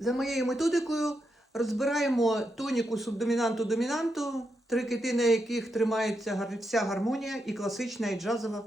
За моєю методикою розбираємо тоніку субдомінанту домінанту, три кити, на яких тримається вся гармонія, і класична, і джазова.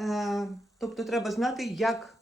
Е, тобто треба знати, як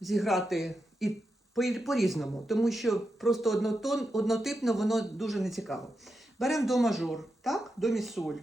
зіграти і по- по-різному, тому що просто однотон, однотипно воно дуже нецікаво. Беремо до мажор, так? До мі соль.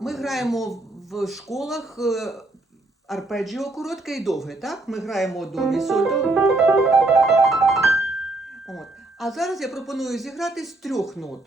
Ми граємо в школах е, арпеджіо коротке і довге, так? Ми граємо до мі От. А зараз я пропоную зіграти з трьох нот.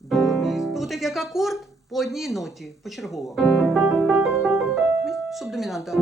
До мі. От як- акорд по одній ноті, почергово. Субдомінанта.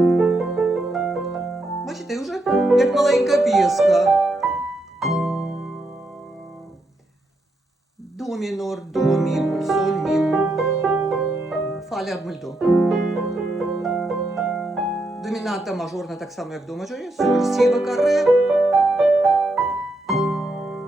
Бачите, вже як маленька п'єска. До мінор, до мі, соль, мі. Фа, ля, моль, до. Домінанта мажорна так само, як до мажорі. Соль, бека.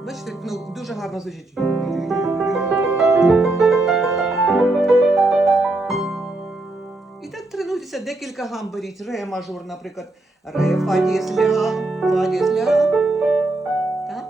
Бачите, ну, дуже гарно звучить. І так тренуйтеся декілька гам беріть. Ре мажор, наприклад. Ре, фа, дієс, ля, фа, дієс, ля. Так.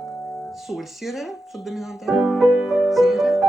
Соль, сі, ре, субдомінанта. Сі, ре.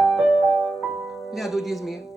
Ля, до, дієс, мі.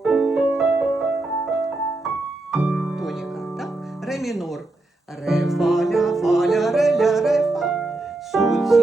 Ре мінор. Ре, фа, ля, фа, ля, ре, ля, ре, фа. Соль, сі.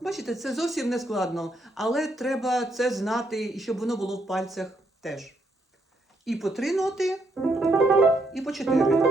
Бачите, це зовсім не складно, але треба це знати, і щоб воно було в пальцях теж. І по три ноти, і по чотири.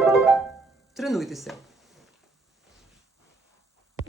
Тренуйтеся.